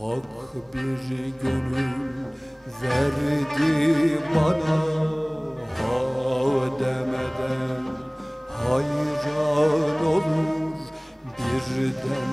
Hak bir gönül verdi bana. Ha demeden hayran olur. Birden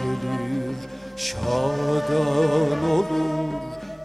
gelir şadan olur.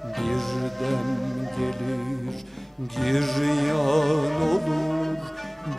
Birden gelir giryan olur.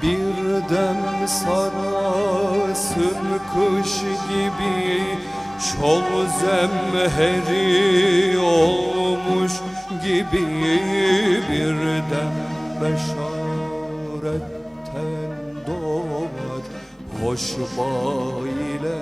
Birden sarasın kış gibi Şol zemheri olmuş gibi Birden beşaretten doğar. Hoş bağ ile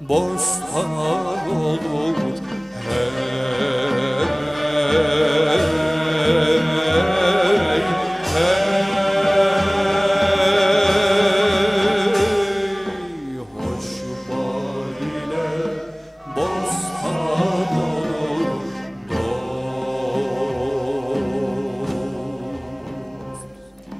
bostan olur Hey,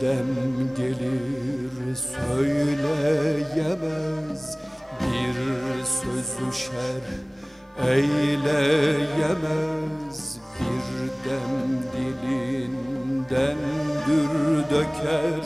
dem gelir söyleyemez. Bir sözü şer eyleyemez. Bir dem dilinden dür döker.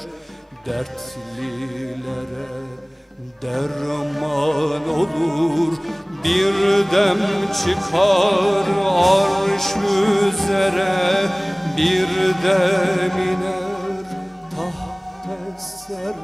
Dertlilere derman olur. Bir dem çıkar arş üzere. Bir dem iner taht sera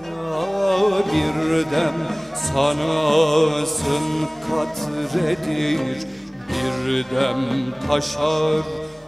Bir dem sanasın katredir Bir dem taşar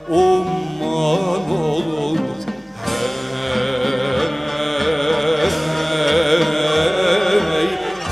umman olur. Hey,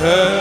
hey,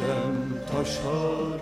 dem taşar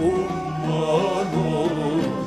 umman olur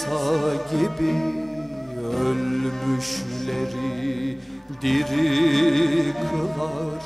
İsa gibi ölmüşleri diri kılar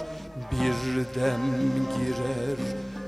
Bir dem girer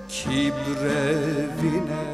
kibrevine.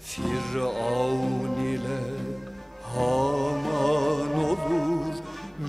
Firavun ile Haman olur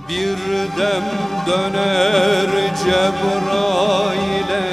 Bir dem döner Cebrail'e.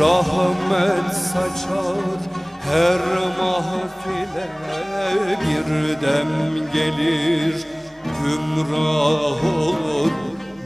Rahmet saçar her mahfile bir dem gelir Gümrah olur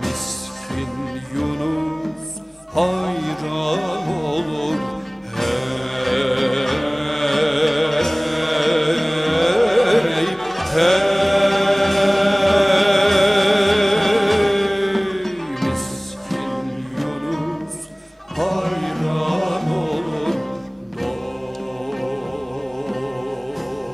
miskin Yunus hayran olur